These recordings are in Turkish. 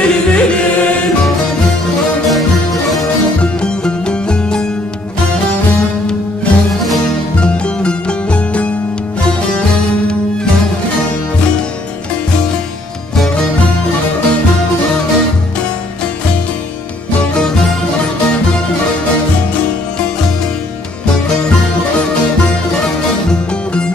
beni beni.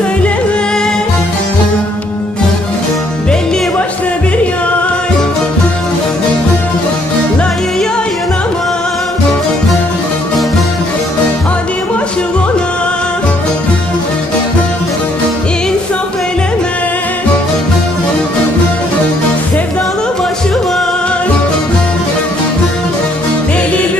söyleme.